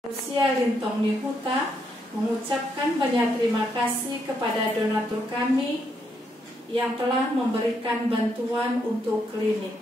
Rusia Lintong Nihuta mengucapkan banyak terima kasih kepada donatur kami yang telah memberikan bantuan untuk klinik.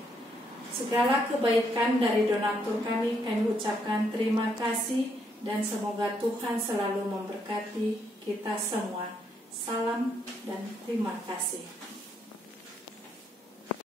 Segala kebaikan dari donatur kami kami ucapkan terima kasih dan semoga Tuhan selalu memberkati kita semua. Salam dan terima kasih.